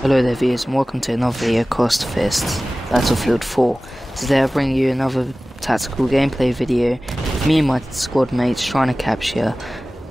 Hello there viewers and welcome to another video Crossed Fists Battlefield 4. Today I bring you another tactical gameplay video me and my squad mates trying to capture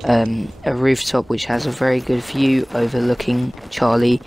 um, a rooftop which has a very good view overlooking Charlie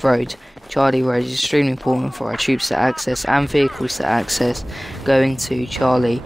Road. Charlie Road is extremely important for our troops to access and vehicles to access going to Charlie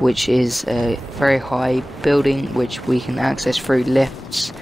which is a very high building which we can access through lifts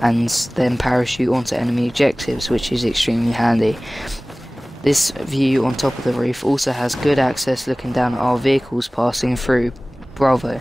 and then parachute onto enemy objectives, which is extremely handy. This view on top of the roof also has good access looking down at our vehicles passing through Bravo,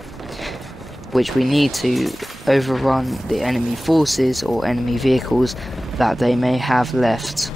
which we need to overrun the enemy forces or enemy vehicles that they may have left.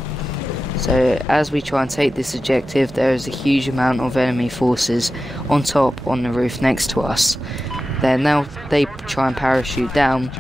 So as we try and take this objective, there is a huge amount of enemy forces on top on the roof next to us. Then now they try and parachute down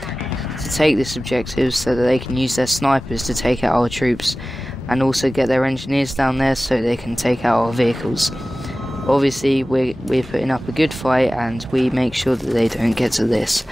to take this objective so that they can use their snipers to take out our troops and also get their engineers down there so they can take out our vehicles. Obviously we're, we're putting up a good fight and we make sure that they don't get to this.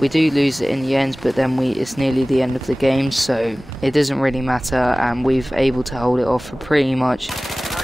We do lose it in the end but then we it's nearly the end of the game so it doesn't really matter and we've able to hold it off for pretty much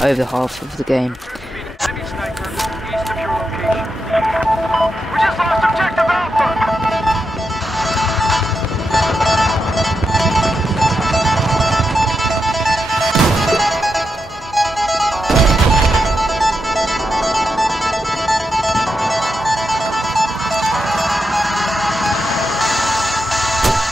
over half of the game.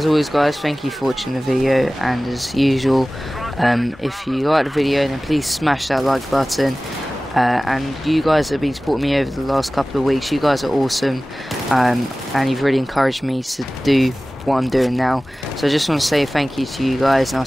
As always guys thank you for watching the video and as usual um, if you like the video then please smash that like button. Uh, and you guys have been supporting me over the last couple of weeks. You guys are awesome um, and you've really encouraged me to do what I'm doing now. So I just want to say thank you to you guys and I'll